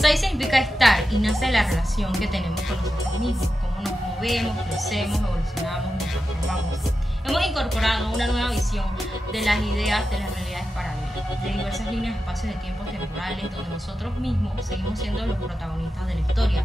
Soy significa estar y nace la relación que tenemos con nosotros mismos, cómo nos movemos, crecemos, evolucionamos, nos transformamos. Hemos incorporado una nueva visión de las ideas de las realidades paralelas, de diversas líneas, espacios de tiempos temporales, donde nosotros mismos seguimos siendo los protagonistas de la historia.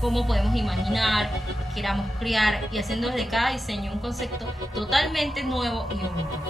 Cómo podemos imaginar, queramos crear y haciendo desde cada diseño un concepto totalmente nuevo y único.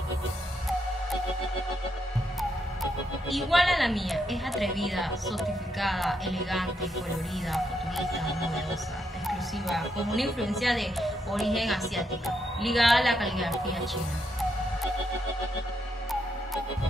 Igual a la mía, es atrevida, sofisticada, elegante, colorida, futurista, novedosa, exclusiva, con una influencia de origen asiática, ligada a la caligrafía china.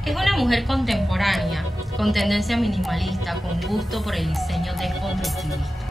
Es una mujer contemporánea, con tendencia minimalista, con gusto por el diseño desconstructivista.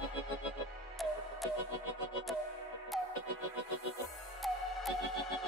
Thank you.